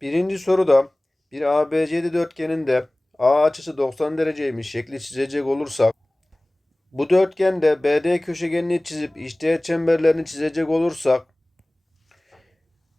Birinci soruda bir ABCD dörtgeninde A açısı 90 dereceymiş şekli çizecek olursak bu dörtgende BD köşegenini çizip işteğet çemberlerini çizecek olursak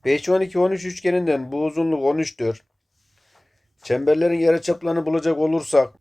5 12 13 üçgeninden bu uzunluk 13'tür. Çemberlerin yarıçaplarını bulacak olursak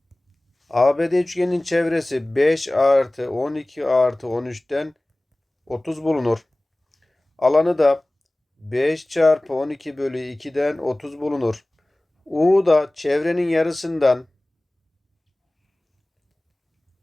ABD üçgeninin çevresi 5 artı 12 artı 13'ten 30 bulunur. Alanı da 5 çarpı 12 bölü 2'den 30 bulunur. U da çevrenin yarısından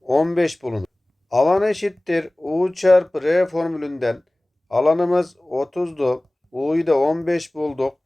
15 bulunur. Alan eşittir U çarpı R formülünden alanımız 30'du. U'yu da 15 bulduk.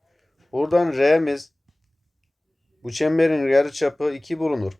Buradan R'miz bu çemberin yarıçapı 2 bulunur.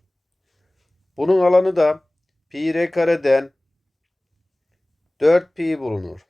Bunun alanı da pi r kareden 4 pi bulunur.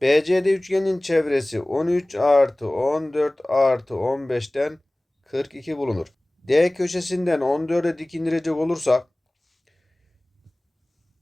BCD üçgenin çevresi 13 artı 14 artı 15'ten 42 bulunur. D köşesinden 14'e dik indirecek olursak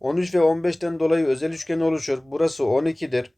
13 ve 15'ten dolayı özel üçgen oluşur. Burası 12'dir.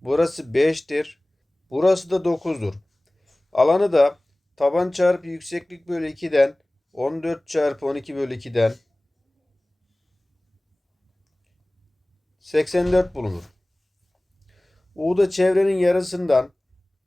Burası 5'tir. Burası da 9'dur. Alanı da taban çarpı yükseklik bölü 2'den 14 çarpı 12 bölü 2'den 84 bulunur. U da çevrenin yarısından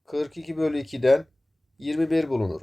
42 bölü 2'den 21 bulunur.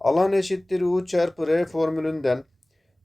Alan eşittir U çarpı R formülünden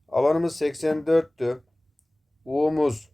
alanımız 84'tü. U'muz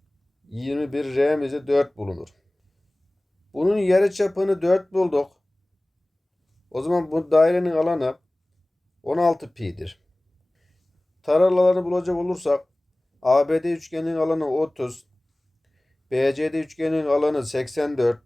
21, R'miz de 4 bulunur. Bunun yarıçapını 4 bulduk. O zaman bu dairenin alanı 16 pi'dir. Taralı alanı bulacak olursak ABD üçgeninin alanı 30, BCD üçgeninin alanı 84.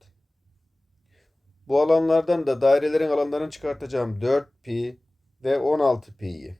Bu alanlardan da dairelerin alanlarını çıkartacağım 4 pi ve 16 pi'yi.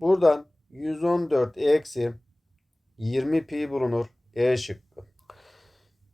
Buradan 114 eksi 20 pi bulunur. E şıkkı.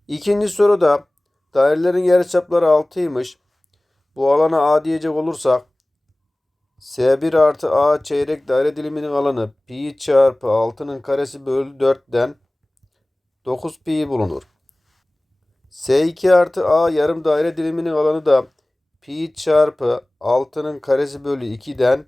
İkinci soruda dairelerin yarıçapları 6'ymış. Bu alana A diyecek olursak S1 artı A çeyrek daire diliminin alanı pi çarpı 6'nın karesi bölü 4'ten 9 pi bulunur. S2 artı A yarım daire diliminin alanı da pi çarpı 6'nın karesi bölü 2'den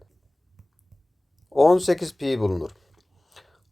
18 pi bulunur.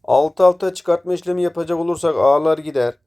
Alt alta çıkartma işlemi yapacak olursak A'lar gider.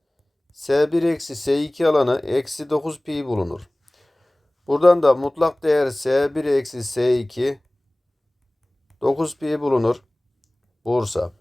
S1 eksi S2 alanı eksi 9 pi bulunur. Buradan da mutlak değer S1 eksi S2 9 pi bulunur. Bursa.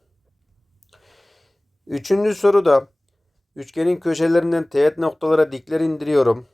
Üçüncü soruda üçgenin köşelerinden teğet noktalara dikler indiriyorum.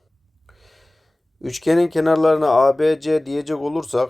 Üçgenin kenarlarına ABC diyecek olursak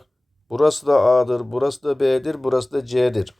burası da A'dır, burası da B'dir, burası da C'dir.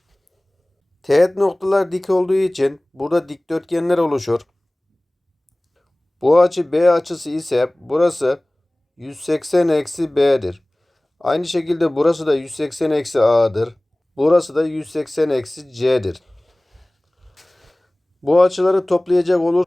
Teğet noktalar dik olduğu için burada dikdörtgenler oluşur. Bu açı B açısı ise burası 180 eksi B'dir. Aynı şekilde burası da 180 eksi A'dır. Burası da 180 eksi C'dir. Bu açıları toplayacak olur.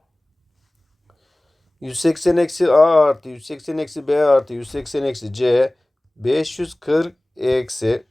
180 eksi A artı 180 eksi B artı 180 eksi C 540 eksi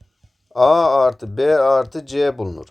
A artı B artı C bulunur.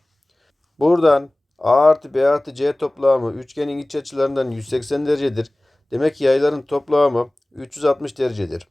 Buradan A artı B artı C toplamı üçgenin iç açılarından 180 derecedir. Demek ki yayların toplamı 360 derecedir.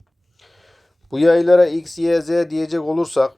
Bu yaylara x, y, z diyecek olursak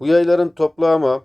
bu yayların toplamı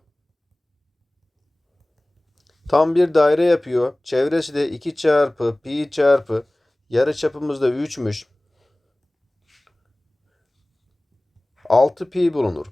tam bir daire yapıyor. Çevresi de 2 çarpı pi çarpı yarıçapımız da 3'müş. 6 pi bulunur.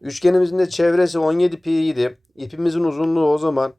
Üçgenimizin de çevresi 17 pi idi. İpimizin uzunluğu o zaman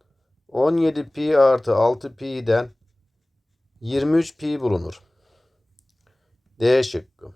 17 pi artı 6 pi'den 23 pi bulunur. D şıkkı.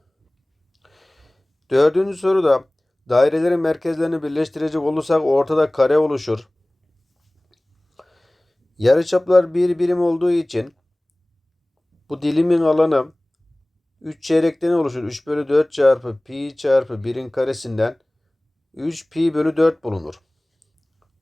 Dördüncü soruda dairelerin merkezlerini birleştirecek olursak ortada kare oluşur. Yarıçaplar bir birim olduğu için bu dilimin alanı 3 çeyrekten oluşur. 3 bölü 4 çarpı pi çarpı 1'in karesinden 3 pi bölü 4 bulunur.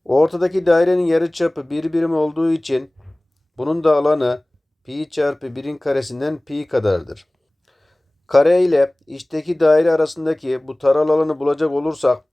Ortadaki dairenin yarıçapı bir birim olduğu için bunun da alanı pi çarpı 1'in karesinden pi kadardır. Kare ile içteki daire arasındaki bu taral alanı bulacak olursak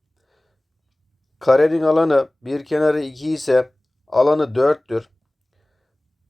karenin alanı bir kenarı 2 ise alanı 4'tür.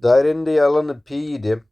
Dairenin de alanı pi idi.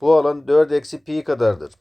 Bu alan 4 eksi pi kadardır.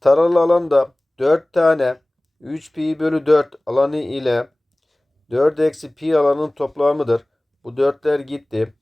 Taralı alanda 4 tane 3 pi bölü 4 alanı ile 4 eksi pi alanın toplamıdır. Bu 4'ler gitti.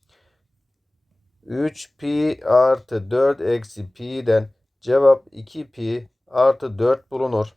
3 pi artı 4 eksi pi'den cevap 2 pi artı 4 bulunur.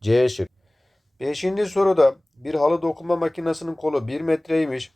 C şık. Beşinci soruda bir halı dokuma makinesinin kolu 1 metreymiş.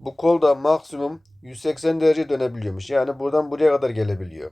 Bu kol da maksimum 180 derece dönebiliyormuş. Yani buradan buraya kadar gelebiliyor.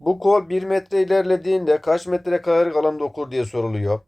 Bu kol 1 metre ilerlediğinde kaç metre karelik alanda okur diye soruluyor.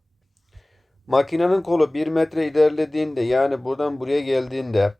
Makinenin kolu 1 metre ilerlediğinde yani buradan buraya geldiğinde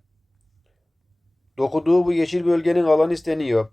dokuduğu bu yeşil bölgenin alanı isteniyor.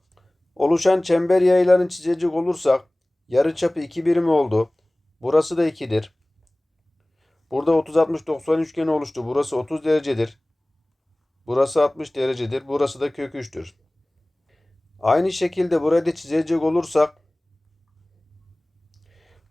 Oluşan çember yaylarını çizecek olursak yarıçapı 2 birim oldu. Burası da 2'dir. Burada 30 60 90 üçgeni oluştu. Burası 30 derecedir. Burası 60 derecedir. Burası da kök 3'tür. Aynı şekilde burayı da çizecek olursak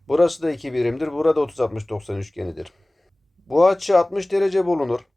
burası da 2 birimdir. Burada 30 60 90 üçgenidir. Bu açı 60 derece bulunur.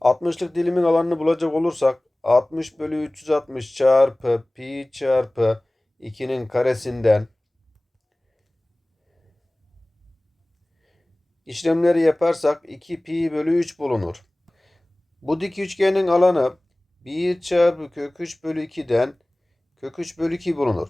60'lık dilimin alanını bulacak olursak 60 bölü 360 çarpı pi çarpı 2'nin karesinden işlemleri yaparsak 2 pi bölü 3 bulunur. Bu dik üçgenin alanı 1 çarpı kök 3 bölü 2'den kök 3 bölü 2 bulunur.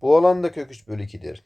Bu alan da kök 3 bölü 2'dir.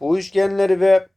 Bu üçgenleri ve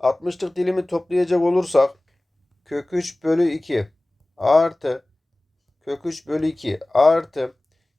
60'lık dilimi toplayacak olursak kök 3 bölü 2 artı kök 3 bölü 2 artı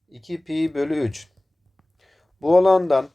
2 pi bölü 3. Bu alandan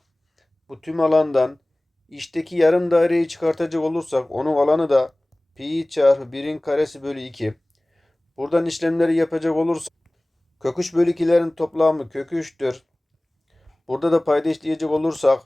bu tüm alandan içteki yarım daireyi çıkartacak olursak onun alanı da pi çarpı 1'in karesi bölü 2. Buradan işlemleri yapacak olursak kök 3 bölü 2'lerin toplamı kök 3'tür. Burada da payda işleyecek olursak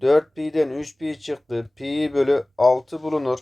4 pi'den 3 pi çıktı. Pi bölü 6 bulunur.